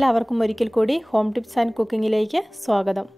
എല്ലാവർക്കും ഒരിക്കൽ കൂടി ഹോം ടിപ്സ് ആൻഡ് കുക്കിങ്ങിലേക്ക് സ്വാഗതം.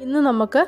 ഇന്ന് നമുക്ക്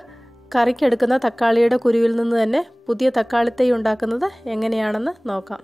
കറിക്കെടുക്കുന്ന തക്കാളിയുടെ കുരുവിൽ നിന്ന് തന്നെ പുതിയ തക്കാളിത്തൈ ഉണ്ടാക്കുന്നത് എങ്ങനെയാണെന്ന് നോക്കാം.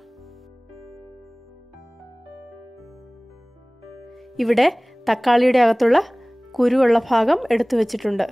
ഇവിടെ തക്കാളിയുടെ അകത്തുള്ള കുരുവുള്ള ഭാഗം എടുത്തു വച്ചിട്ടുണ്ട്.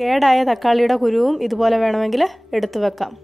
കേടായ തക്കാളിയുടെ കുരുവും ഇതുപോലെ വേണമെങ്കിൽ എടുത്തു വെക്കാം.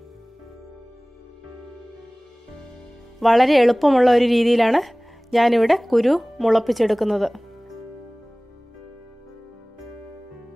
വളരെ എളുപ്പമുള്ള ഒരു രീതിയിലാണ് ഞാനിവിടെ കുരു മുളപ്പിച്ചെടുക്കുന്നത്.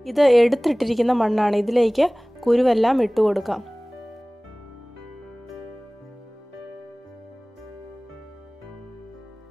ഇത് എടുത്തിട്ടിരിക്കുന്ന മണ്ണാണ്. ഇതിലേക്ക് കുരുവെല്ലാം ഇട്ട് കൊടുക്കാം.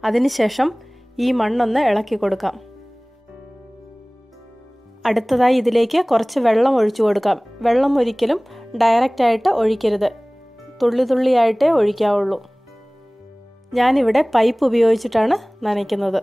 അതിനുശേഷം ഈ മണ്ണൊന്ന് ഇളക്കി കൊടുക്കാം. അടുത്തതായി ഇതിലേക്ക് കുറച്ച് വെള്ളം ഒഴിച്ചു കൊടുക്കാം. വെള്ളം ഒരിക്കലും ഡയറക്റ്റായിട്ട് ഒഴിക്കരുത്. തുള്ളി തുള്ളിയായിട്ടേ ഒഴിക്കാവുള്ളൂ. ഞാനിവിടെ പൈപ്പ് ഉപയോഗിച്ചിട്ടാണ് നനയ്ക്കുന്നത്.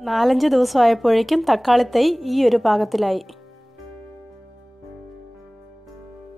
നാലഞ്ച് ദിവസമായപ്പോഴേക്കും തക്കാളിത്തൈ ഈ ഒരു പാകത്തിലായി.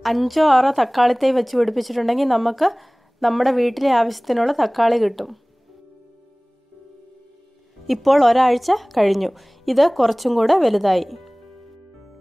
അഞ്ചോ ആറോ തക്കാളിത്തൈ വെച്ച് പിടിപ്പിച്ചിട്ടുണ്ടെങ്കിൽ നമുക്ക് നമ്മുടെ വീട്ടിലെ ആവശ്യത്തിനുള്ള തക്കാളി കിട്ടും. ഇപ്പോൾ ഒരാഴ്ച കഴിഞ്ഞു. ഇത് കുറച്ചും കൂടെ വലുതായി.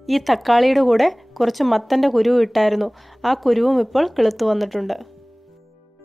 ഈ തക്കാളിയുടെ കൂടെ കുറച്ച് മത്തന്റെ കുരുവും ഇട്ടായിരുന്നു. ആ കുരുവും ഇപ്പോൾ കിളുത്തു വന്നിട്ടുണ്ട്.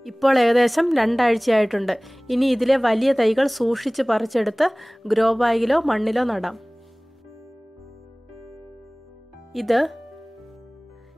ഇപ്പോൾ ഏകദേശം രണ്ടാഴ്ചയായിട്ടുണ്ട്. ഇനി ഇതിലെ വലിയ തൈകൾ സൂക്ഷിച്ച് പറിച്ചെടുത്ത് ഗ്രോ ബാഗിലോ മണ്ണിലോ നടാം. ഇത്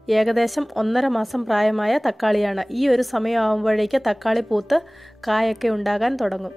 ഏകദേശം ഒന്നര മാസം പ്രായമായ തക്കാളിയാണ്. ഈ ഒരു സമയമാകുമ്പോഴേക്ക് തക്കാളി പൂത്ത് കായൊക്കെ ഉണ്ടാകാൻ തുടങ്ങും.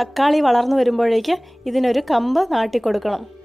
തക്കാളി വളർന്നു വരുമ്പോഴേക്ക് ഇതിനൊരു കമ്പ് നാട്ടിക്കൊടുക്കണം.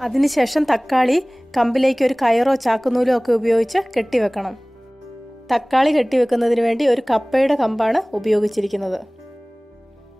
അതിനുശേഷം തക്കാളി കമ്പിലേക്ക് ഒരു കയറോ ചാക്കുനൂലോ ഒക്കെ ഉപയോഗിച്ച് കെട്ടിവെക്കണം. തക്കാളി കെട്ടിവെക്കുന്നതിന് വേണ്ടി ഒരു കപ്പയുടെ കമ്പാണ് ഉപയോഗിച്ചിരിക്കുന്നത്.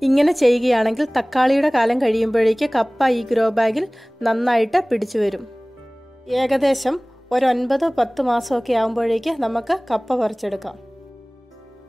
ഇങ്ങനെ ചെയ്യുകയാണെങ്കിൽ തക്കാളിയുടെ കാലം കഴിയുമ്പോഴേക്ക് കപ്പ ഈ ഗ്രോ ബാഗിൽ നന്നായിട്ട് പിടിച്ചു വരും. ഏകദേശം ഒരു ഒൻപത് പത്ത് മാസമൊക്കെ ആകുമ്പോഴേക്ക് നമുക്ക് കപ്പ പറിച്ചെടുക്കാം.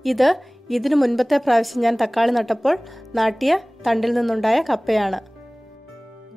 ഇത് ഇതിനു മുൻപത്തെ പ്രാവശ്യം ഞാൻ തക്കാളി നട്ടപ്പോൾ നാട്ടിയ തണ്ടിൽ നിന്നുണ്ടായ കപ്പയാണ്.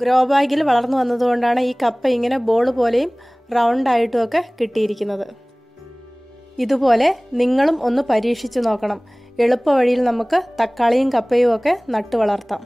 ഗ്രോ ബാഗിൽ വളർന്നു വന്നതുകൊണ്ടാണ് ഈ കപ്പ ഇങ്ങനെ ബോൾ പോലെയും റൗണ്ട് ആയിട്ടുമൊക്കെ കിട്ടിയിരിക്കുന്നത്. ഇതുപോലെ നിങ്ങളും ഒന്ന് പരീക്ഷിച്ചു നോക്കണം. എളുപ്പ വഴിയിൽ നമുക്ക് തക്കാളിയും കപ്പയും ഒക്കെ നട്ടു വളർത്താം.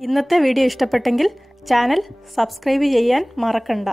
ഇന്നത്തെ വീഡിയോ ഇഷ്ടപ്പെട്ടെങ്കിൽ ചാനൽ സബ്സ്ക്രൈബ് ചെയ്യാൻ മറക്കണ്ട.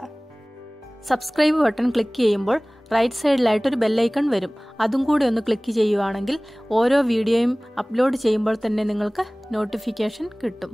സബ്സ്ക്രൈബ് ബട്ടൺ ക്ലിക്ക് ചെയ്യുമ്പോൾ റൈറ്റ് സൈഡിലായിട്ട് ഒരു ബെല്ലൈക്കൺ വരും. അതും കൂടി ഒന്ന് ക്ലിക്ക് ചെയ്യുവാണെങ്കിൽ ഓരോ വീഡിയോയും അപ്ലോഡ് ചെയ്യുമ്പോൾ തന്നെ നിങ്ങൾക്ക് നോട്ടിഫിക്കേഷൻ കിട്ടും.